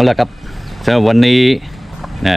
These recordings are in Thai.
เอาละครับสำหรับวันนี้นะ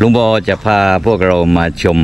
ลุงบอจะพาพวกเรามาชม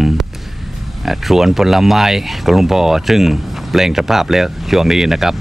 สวนผลไม้ของลุงบอซึ่งแปลงสภาพแล้วช่วงนี้นะครับ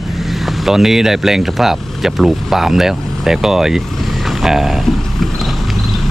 ตอนนี้ได้แปลงสภาพจะปลูกปาล์มแล้ว แต่ก็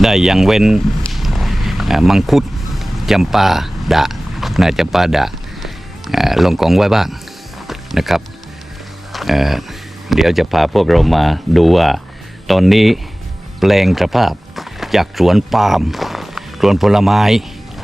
ได้ยังเว้นมังคุดจำปาดะนะจำปาดะอ่าลงกองไว้บ้างนะครับเเดี๋ยวจะพาพวกเรามาดูว่าตอนนี้ แปลงสภาพ จากสวนปาล์มสวนผลไม้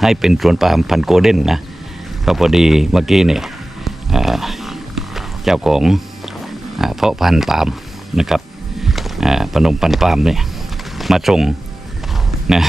ให้เป็นสวนปาล์มพันโกลเด้นนะก็พอดีเมื่อกี้เนี่ยเจ้าของเพาะพันธุ์ปาล์มนะครับอ่าพนมพันธุ์ปาล์มเนี่ยมาส่งนะ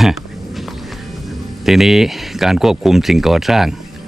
ทีนี้การควบคุมสิ่งก่อสร้าง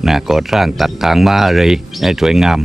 นะก่อสร้างตัดทางม้าอะไรให้สวยงาม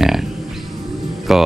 นะก็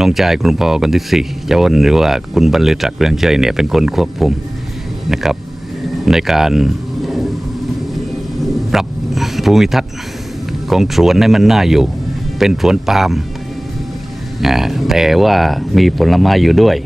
น้องชายคุณพ่อคนที่สี่เจ้าอ้นหรือว่าคุณบรรลือศักดิ์เรืองชัยเนี่ยเป็นคนควบคุมนะครับ ในการปรับภูมิทัศน์ของสวนให้มันน่าอยู่ เป็นสวนปาล์มอ่าแต่ว่ามีผลไม้อยู่ด้วย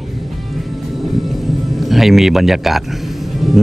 ให้มีบรรยากาศ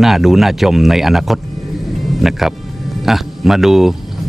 น่าดูน่าชมในอนาคตนะครับอะมาดู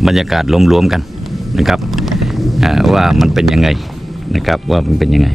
บรรยากาศรวมๆกันนะครับว่ามันเป็นยังไง นะครับว่ามันเป็นยังไง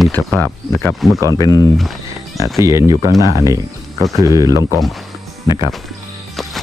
มีสภาพนะครับเมื่อก่อนเป็นที่เห็นอยู่ข้างหน้านี่ก็คือลองกองนะครับ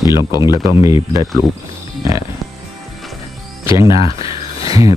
มีลองกองแล้วก็มีได้ปลูก ถียงนา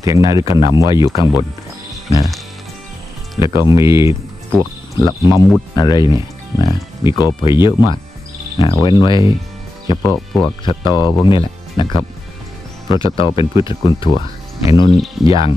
เถียงนาหรือขนำไว้อยู่ข้างบนนะแล้วก็มีพวกละมะมุดอะไรเนี่ยนะมีกอไผ่เยอะมากนะเว้นไว้เฉพาะพวกสตอพวกนี้แหละนะครับเพราะสตอเป็นพืชตระกูลถั่วไอ้นุ่นยาง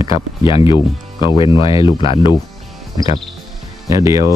นะครับยางยุงก็เว้นไว้ให้ลูกหลานดูนะครับ แล้วเดี๋ยว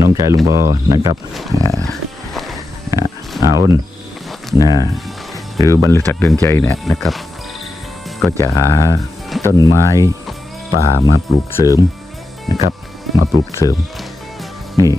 น้องชายลุงบอนะครับอ่าอ่าอาอ้นนะ หรือบรรลือศักดิ์เรืองใจเนี่ยนะครับ ก็จะหาต้นไม้ป่ามาปลูกเสริมนะครับ มาปลูกเสริม นี่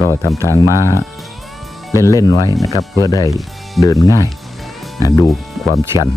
ก็ทำทางมาเล่นๆไว้นะครับ เพื่อได้เดินง่ายนะดูความชัน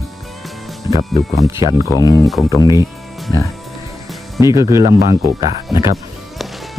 นะครับดูความชันของของตรงนี้นะนี่ก็คือลำบางโกกานะครับ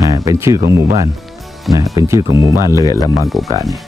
อ่าเป็นชื่อของหมู่บ้านนะเป็นชื่อของหมู่บ้านเลยลำบางโกกาเนี่ย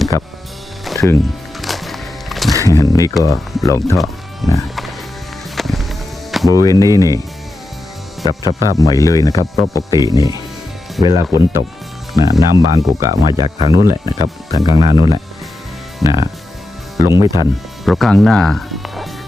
นะครับ ซึ่ง นี่ก็ลงท่อนะบริเวณนี้นี่ปรับสภาพใหม่เลยนะครับเพราะปกตินี่ เวลาฝนตกนะน้ำบางกุกะมาจากทางนู้นแหละนะครับ ทางข้างหน้านู้นแหละนะลงไม่ทัน เพราะข้างหน้า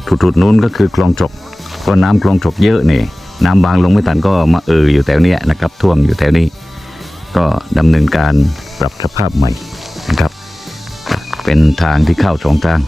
ถุดๆนู้นก็คือคลองจกก็น้ำคลองจกเยอะนี่ น้ำบางลงไม่ทันก็มาเอออยู่แถวเนี้ยนะครับ ท่วมอยู่แถวนี้ ก็ดำเนินการปรับสภาพใหม่นะครับ เป็นทางที่เข้าสองทาง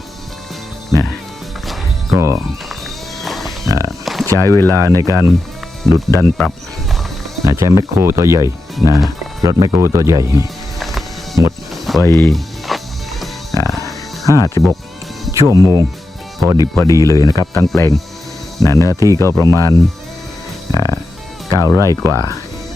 ก็ใช้เวลาในการดุดดันปรับใช้แมคโครตัวใหญ่นะรถแมคโครตัวใหญ่ หมดไปห้าสิบกชั่วโมงพอดิบพอดีเลยนะครับทั้งแปลงนะเนื้อที่ก็ประมาณเก้าไร่กว่า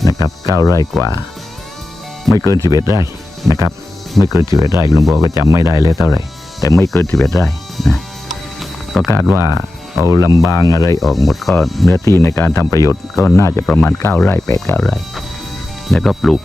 นะครับเก้าไร่กว่า ไม่เกินสิบเอ็ดไร่นะครับ ไม่เกินสิบเอ็ดไร่ลวงพ่อก็จำไม่ได้แล้วเท่าไหร่ แต่ไม่เกินสิบเอ็ดไร่นะ ก็คาดว่าเอาลำบางอะไรออกหมดก็เนื้อที่ในการทำประโยชน์ก็น่าจะประมาณเก้าไร่แปดเก้าไร่ แล้วก็ปลูก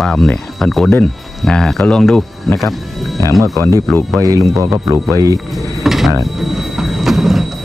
ปาล์มเนี่ยพันโกลเด้นนะก็ลองดูนะครับ เมื่อก่อนที่ปลูกไปลุงพอก็ปลูกไป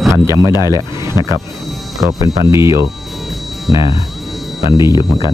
พันจำไม่ได้แล้วนะครับ ก็เป็นพันดีอยู่นะพันดีอยู่เหมือนกัน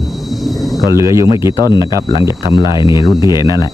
ก็เหลืออยู่ไม่กี่ต้นนะครับ หลังจากทำลายนี่รุ่นที่เห็นนั่นแหละ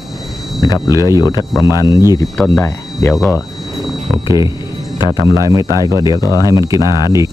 นะครับ เหลืออยู่สักประมาณ 20 ต้นได้ เดี๋ยวก็ โอเค ถ้าทำลายไม่ตายก็เดี๋ยวก็ให้มันกินอาหารอีก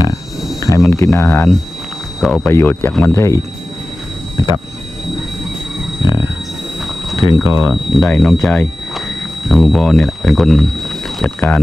นะให้มันกินอาหาร ก็เอาประโยชน์จากมันได้อีกนะครับเอ่อถึงก็ได้น้องชายหลวงพ่อเนี่ยเป็นคนจัดการ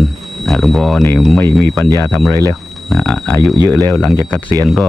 อ่าหลวงพ่อนี่ไม่มีปัญญาทำอะไรแล้วนะอายุเยอะแล้วหลังจากเกษียณก็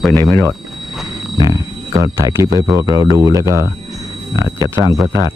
ไปไหนไม่รอดนะก็ถ่ายคลิปให้พวกเราดูแล้วก็จัดสร้างพระธาตุ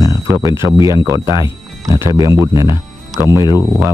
นะเพื่อเป็นเสบียงก่อนตาย นะเบียงบุญเนี่ยนะก็ไม่รู้ว่า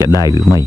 จะได้หรือไม่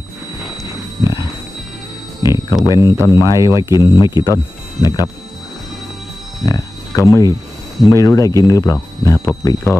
นี่ก็เว้นต้นไม้ไว้กินไม่กี่ต้นนะครับนะก็ไม่ไม่รู้ได้กินหรือเปล่านะปกติก็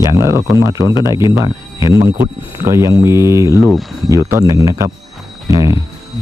อย่างน้อยก็คนมาสวนก็ได้กินบ้าง เห็นมังคุดก็ยังมีลูกอยู่ต้นหนึ่งนะครับ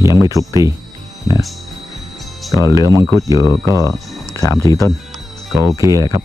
ยังไม่ถูกตีนะก็เหลือมังคุดอยู่ก็สามสี่ต้น ก็โอเคแหละครับ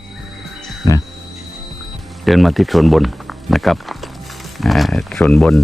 เดินมาที่ส่วนบนนะครับส่วนบน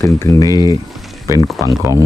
ถึงถึงนี้เป็นฝั่งของ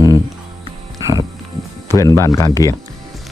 เพื่อนบ้านกลางเคียง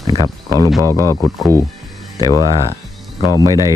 นะครับ ของหลวงพ่อก็ขุดคูแต่ว่าก็ไม่ได้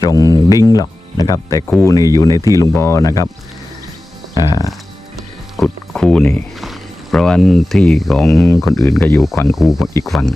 ตรงดิ้งหรอกนะครับ แต่คูนี่อยู่ในที่หลวงพ่อนะครับขุดคูนี่ เพราะว่าที่ของคนอื่นก็อยู่ฝั่งคูอีกฝั่ง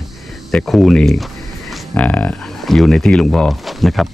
แต่คูนี่อยู่ในที่หลวงพ่อนะครับ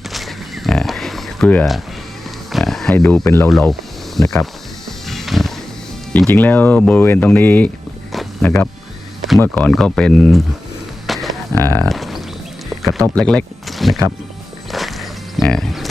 เพื่ออให้ดูเป็นเราๆนะครับ จริงๆแล้วบริเวณตรงนี้นะครับ เมื่อก่อนก็เป็นกระต๊อบเล็กๆนะครับ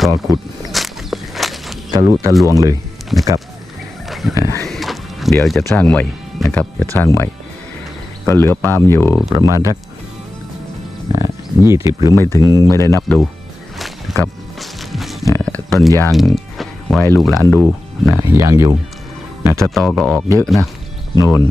ก็ขุดทะลุทะลวงเลยนะครับเดี๋ยวจะสร้างใหม่นะครับ จะสร้างใหม่ ก็เหลือปาล์มอยู่ประมาณสักยี่สิบหรือไม่ถึงไม่ได้นับดู ต้นยางไว้ลูกหลานดูนะยางอยู่นะสตอก็ออกเยอะนะโน่น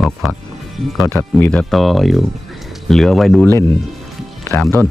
ออกฝัก ก็ถ้ามีสตออยู่ เหลือไว้ดูเล่นสามต้น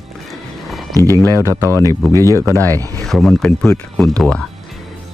จริงๆแล้วสตอนี่ปลูกเยอะๆก็ได้ เพราะมันเป็นพืชคูณตัว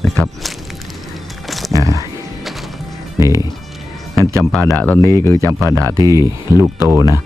นะครับนี่นั่นจำปาดะต้นนี้คือจำปาดะที่ลูกโตนะ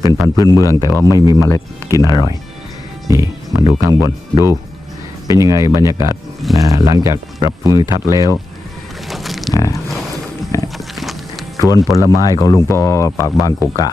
เป็นพันธุ์พื้นเมือง แต่ว่าไม่มีเมล็ดกินอร่อย นี่มาดูข้างบนดู เป็นยังไงบรรยากาศนะหลังจากปรับภูมิทัศน์แล้วสวนผลไม้ของลุงปอปากบางกุกะ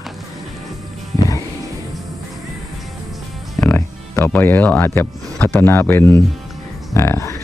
เห็นไหมต่อไปก็อาจจะพัฒนาเป็น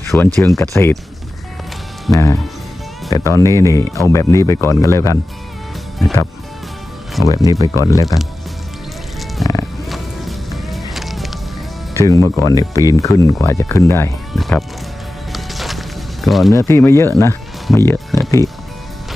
สวนเชิงเกษตรนะแต่ตอนนี้นี่เอาแบบนี้ไปก่อนกันแล้วกันนะครับ เอาแบบนี้ไปก่อนแล้วกัน ซึ่งเมื่อก่อนเนี่ยปีนขึ้นกว่าจะขึ้นได้นะครับ ก็เนื้อที่ไม่เยอะนะ ไม่เยอะเนื้อที่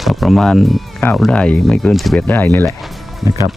ก็ประมาณเก้าได้ไม่เกินสิบเอ็ดได้นี่แหละนะครับ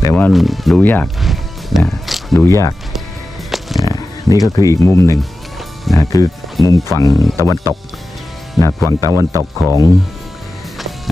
แต่ว่าดูยากนะดูยากนี่ก็คืออีกมุมหนึ่งนะคือมุมฝั่งตะวันตกนะฝั่งตะวันตกของ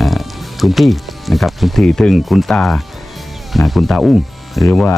อาพื้นที่นะครับพื้นที่ซึ่งคุณตานะคุณตาอุ้งหรือว่า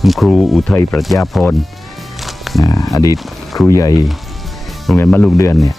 คุณครูอุทัยปรัชญาพรน อดีตครูใหญ่โรงเรียนบ้านลูกเดือนเนี่ย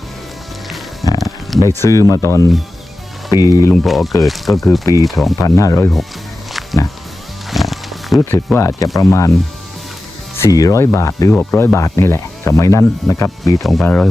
ได้ซื้อมาตอนปีลุงปอเกิดก็คือปี 2506 นะรู้สึกว่าจะประมาณ 400 บาทหรือ 600 บาทนี่แหละ สมัยนั้นนะครับ ปี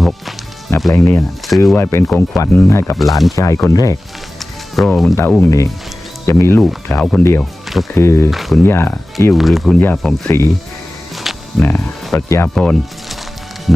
2506นะแปลงนี้นะซื้อไว้เป็นของขวัญให้กับหลานชายคนแรกเพราะคุณตาอุ้งนี่จะมีลูกสาวคนเดียว ก็คือคุณย่าอิ่วหรือคุณย่าผ่องศรี นะปรัชญาพร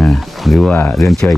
นะหรือว่าเรื่องเชย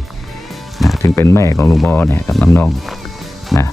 นะซึ่งเป็นแม่ของลุงบอเนี่ยกับน้องๆนะ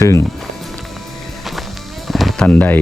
ซึ่งท่านได้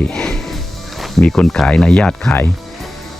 มีคนขายนะญาติขาย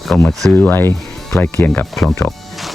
ก็มาซื้อไว้ใกล้เคียงกับคลองจก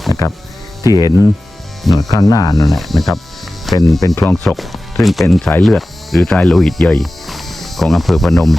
นะครับ ที่เห็นหน่วยข้างหน้านั่นแหละนะครับ เป็นเป็นคลองศกซึ่งเป็นสายเลือดหรือสายโลหิตใหญ่ของอำเภอพนม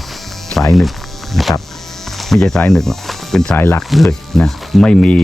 สายหนึ่งนะครับ ไม่ใช่สายหนึ่งหรอก เป็นสายหลักเลยนะไม่มี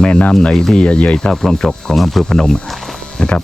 แม่น้ำไหนที่จะใหญ่เท่าคลองจกของอำเภอพนมนะครับ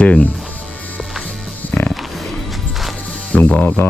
ซึ่งลุงพอก็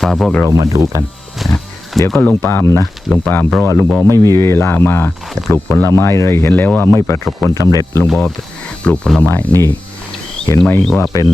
พาพวกเรามาดูกันนะเดี๋ยวก็ลงปาล์มนะลงปาล์มเพราะว่าลุงพอไม่มีเวลามาจะปลูกผลไม้เลยเห็นแล้วว่าไม่ประสบผลสำเร็จลุงพอปลูกผลไม้นี่ เห็นไหมว่าเป็น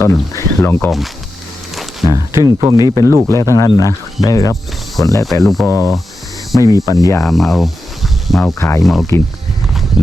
ต้นลองกอง ซึ่งพวกนี้เป็นลูกแล้วทั้งนั้นนะ ได้รับผลแล้วแต่ลุงพอไม่มีปัญญามาเอามาเอาขายมาเอากิน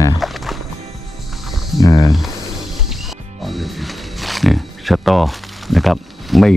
นะเออเนี่ยสตอนะครับ ไม่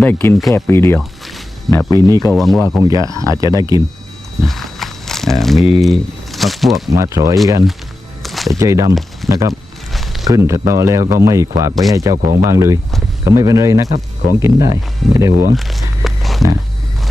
ได้กินแค่ปีเดียวนะปีนี้ก็หวังว่าคงจะอาจจะได้กินนะมีพักพวกมาสอยกันแต่ใจดำนะครับ ขึ้นสตอแล้วก็ไม่ขวากไปให้เจ้าของบ้างเลย ก็ไม่เป็นไรนะครับ ของกินได้ไม่ได้หวงนะ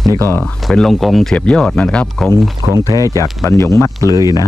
นี่ก็เป็นลงกองเสียบยอดนะครับ ของของแท้จากปัญญงมัดเลยนะ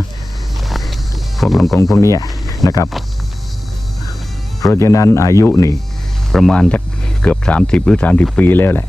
พวกลงกองพวกนี้นะครับ เพราะฉะนั้นอายุนี่ประมาณสักเกือบ 30 หรือ 30 ปีแล้วแหละ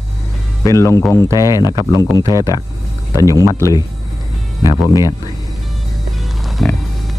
เป็นลงกองแท้นะครับ ลงกองแท้จากตะหยงมัดเลยนะพวกนี้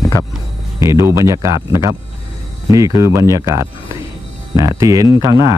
นะครับนี่ดูบรรยากาศนะครับ นี่คือบรรยากาศ นะที่เห็นข้างหน้า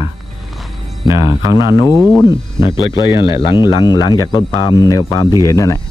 นะข้างหน้านู้นนะไกลๆนั่นแหละหลังหลังหลังจากต้นปาล์มแนวปาล์มที่เห็นนั่นแหละ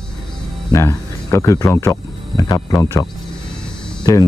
นะก็คือคลองจกนะครับคลองจก ซึ่ง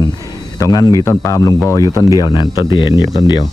ตรงนั้นมีต้นปาล์มลุงบออยู่ต้นเดียวนะต้นที่เห็นอยู่ต้นเดียว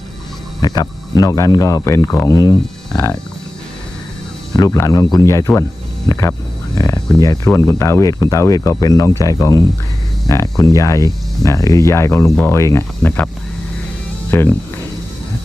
นะครับ นอกนั้นก็เป็นของอลูกหลานของคุณยายทวนนะครับคุณยายทวนคุณตาเวทคุณตาเวทก็เป็นน้องชายของอคุณยายนะหรือยายของลุงบอเองนะครับ ซึ่ง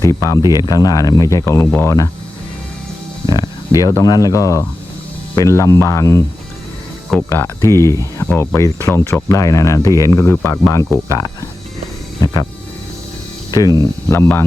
ที่ปาล์มที่เห็นข้างหน้าเนี่ยไม่ใช่ของลุงบอนะเดี๋ยวตรงนั้นแล้วก็เป็นลำบางโกกะที่ออกไปคลองฉกได้นะนะที่เห็นก็คือปากบางโกกะนะครับ ซึ่งลำบาง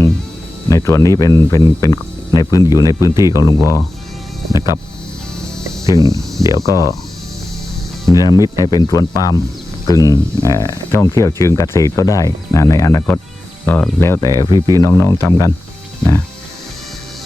ในส่วนนี้เป็นเป็นเป็นในพื้นอยู่ในพื้นที่ของหลวงพ่อนะครับ ซึ่งเดี๋ยวก็เนรมิตให้เป็นสวนปาล์มกึ่งเอ่อท่องเที่ยวเชิงเกษตรก็ได้นะในอนาคต ก็แล้วแต่พี่ๆน้องๆทำกันนะ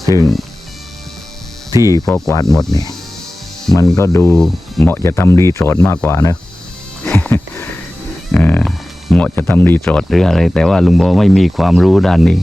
ซึ่งที่พอกวาดหมดเนี่ยมันก็ดูเหมาะจะทำรีสอร์ทมากกว่านะเหมาะจะทำรีสอร์ทหรืออะไร แต่ว่าลุงโบไม่มีความรู้ด้านนี้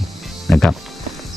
นะครับ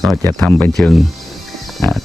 ก็จะทำเป็นเชิง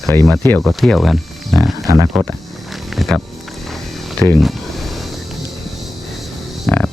เคยมาเที่ยวก็เที่ยวกันนะอนาคตนะครับ ซึ่ง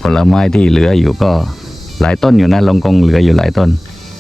ผลไม้ที่เหลืออยู่ก็ หลายต้นอยู่นะลงกองเหลืออยู่หลายต้น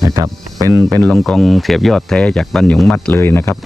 นะครับ เป็นเป็นลงกองเสียบยอดแท้จากตันหยงมัดเลยนะครับ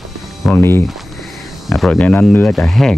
พวกนี้เพราะฉะนั้นเนื้อจะแห้ง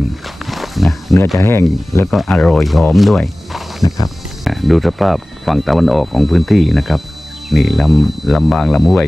นะเนื้อจะแห้งแล้วก็อร่อยหอมด้วยนะครับดูสภาพฝั่งตะวันออกของพื้นที่นะครับ นี่ลำลำบางลำห้วย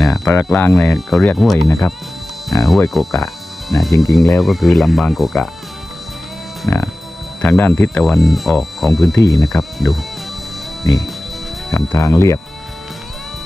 นะปรากลางเนี่ยเขาเรียกห้วยนะครับห้วยโกกะนะจริงๆ แล้วก็คือลำบางโกกะนะทางด้านทิศตะวันออกของพื้นที่นะครับดูนี่ ทำทางเรียบ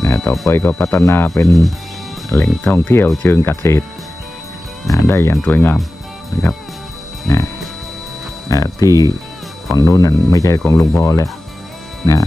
นะต่อไปก็พัฒนาเป็นแหล่งท่องเที่ยวเชิงเกษตรนะได้อย่างสวยงามนะครับนะอ่าที่ฝั่งนู้นนั่นไม่ใช่ของหลวงพ่อแล้วนะ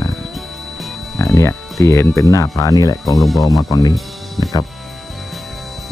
อ่าเนี่ยที่เห็นเป็นหน้าผานี่แหละของหลวงพ่อมาฝั่งนี้นะครับ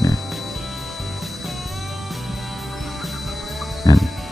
นะ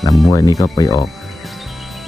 ลำห้วยนี่ก็ไปออก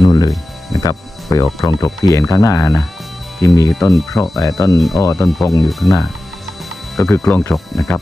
นู่นเลยนะครับ ไปออกคลองตกที่เห็นข้างหน้านะ ที่มีต้นเพราะเอ่อต้นอ้อต้นพงอยู่ข้างหน้า ก็คือคลองฉกนะครับ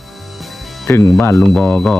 ซึ่งบ้านลุงบอก็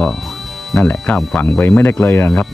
นั่นแหละข้ามฝั่งไปไม่ได้ไกลนะครับ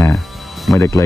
นะไม่ได้ไกล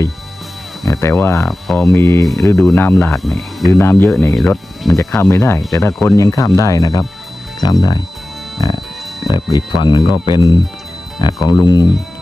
นะแต่ว่าพอมีฤดูน้ำหลากเนี่ยหรือน้ำเยอะเนี่ยรถมันจะข้ามไม่ได้ แต่ถ้าคนยังข้ามได้นะครับ ข้ามได้แล้วอีกฝั่งนึงก็เป็นของลุง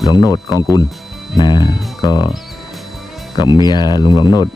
หลวงโนดกองกุลนะก็กับเมียลุงหลวงโนด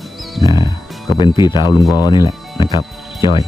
ก็เป็นพี่สาวลุงวอนี่แหละนะครับจ้อย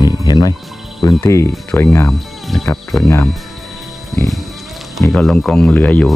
นี่เห็นไหมพื้นที่สวยงามนะครับสวยงามนี่นี่ก็ลงกองเหลืออยู่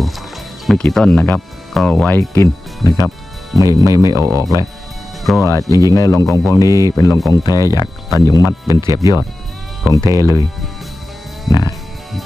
ไม่กี่ต้นนะครับ ก็ไว้กินนะครับ ไม่ไม่ไม่เอาออกแล้วเพราะว่าจริงๆแล้วลงกองพวกนี้เป็นลงกองแท้จากตันหยงมัดเป็นเสียบยอดของแท้เลยนะ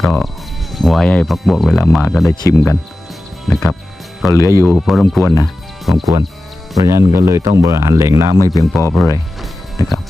ก็ไว้ให้พักบวกเวลามาก็ได้ชิมกันนะครับ ก็เหลืออยู่พอสมควรนะ สมควร เพราะฉะนั้นก็เลยต้องบริหารแหล่งน้ำไม่เพียงพอเพราะอะไรนะครับ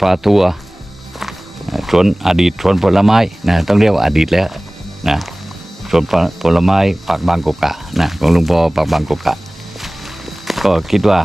พาทัวร์สวนอดีตสวนผลไม้นะต้องเรียกว่าอดีตแล้วนะสวนผลไม้ปากบางกกะนะของลุงพอปากบางกกะ ก็คิดว่า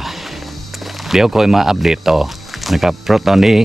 เดี๋ยวคอยมาอัปเดตต่อนะครับ เพราะตอนนี้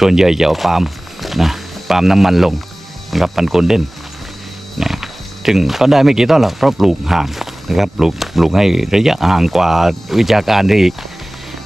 ส่วนใหญ่จะเอาปาล์มนะปาล์มน้ำมันลงนะครับพันโกลเด้นนะซึ่งก็ได้ไม่กี่ต้นหรอกเพราะปลูกห่างนะครับปลูกปลูกให้ระยะห่างกว่าวิชาการได้อีก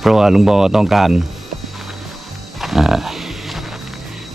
เพราะว่าลุงบอต้องการ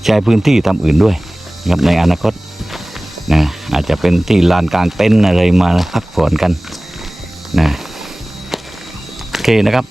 ใช้พื้นที่ทำอื่นด้วยนะครับในอนาคตนะอาจจะเป็นที่ลานกลางเต็นท์อะไรมาพักผ่อนกันนะโอเคนะครับ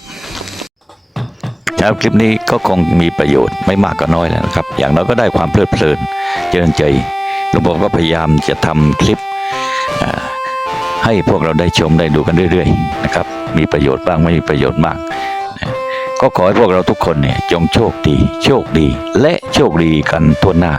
แล้วคลิปนี้ก็คงมีประโยชน์ไม่มากก็น้อยแล้วนะครับ อย่างน้อยก็ได้ความเพลิดเพลินเจริญใจหลวงพ่อก็พยายามจะทำคลิปให้พวกเราได้ชมได้ดูกันเรื่อย ๆ นะครับ มีประโยชน์บ้างไม่มีประโยชน์บ้างนะ ก็ขอให้พวกเราทุกคนเนี่ยจงโชคดี โชคดี และโชคดีกันทั่วหน้า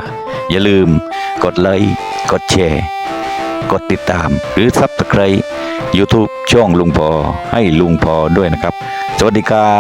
อย่าลืมกดไลค์กดแชร์กดติดตาม หรือซับสไคร b e YouTube ช่องลุงพอให้ลุงพอด้วยนะครับ สวัสดีครั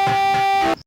บ